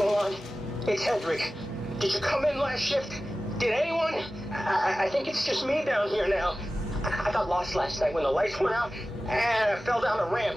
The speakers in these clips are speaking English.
It's Hendrik. Did you come in last shift? Did anyone? I, I think it's just me down here now. I, I got lost last night when the lights went out, and I fell down a ramp.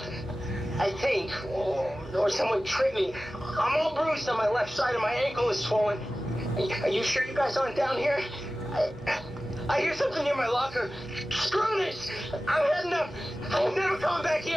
I think, or, or someone tripped me. I'm all bruised on my left side, and my ankle is swollen. Are you, are you sure you guys aren't down here? I, I hear something near my locker. Screw this! I'm heading up. I'm never coming back here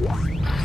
What?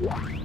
Isaac!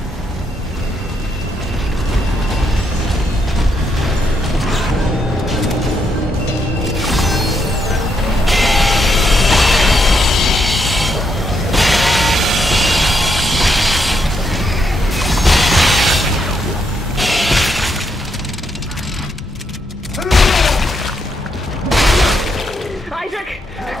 Oh.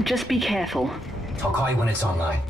Just be careful. I'll call you when it's online.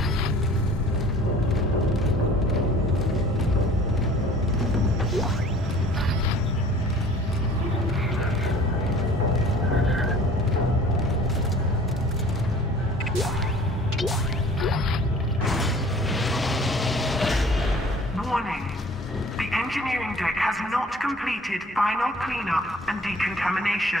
final cleanup and decontamination.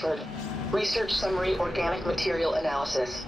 Latchford, Research Summary Organic Material Analysis.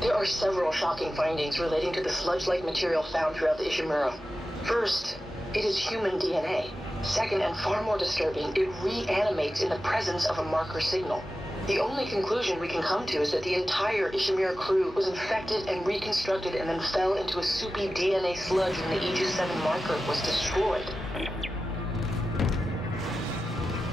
There are several shocking findings relating to the sludge-like material found throughout the Ishimura. First, it is human DNA. Second, and far more disturbing, it reanimates in the presence of a marker signal. The only conclusion we can come to is that the entire Ishimura crew was infected and reconstructed and then fell into a soupy DNA sludge when the Aegis 7 marker was destroyed.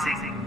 Initializing.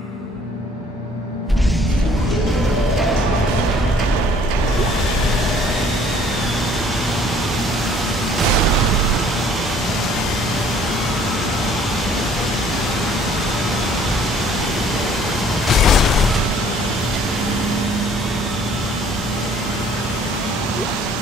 Decontamination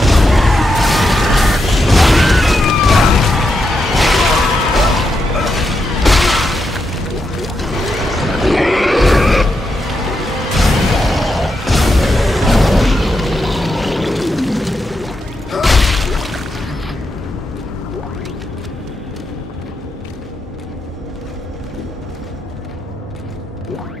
you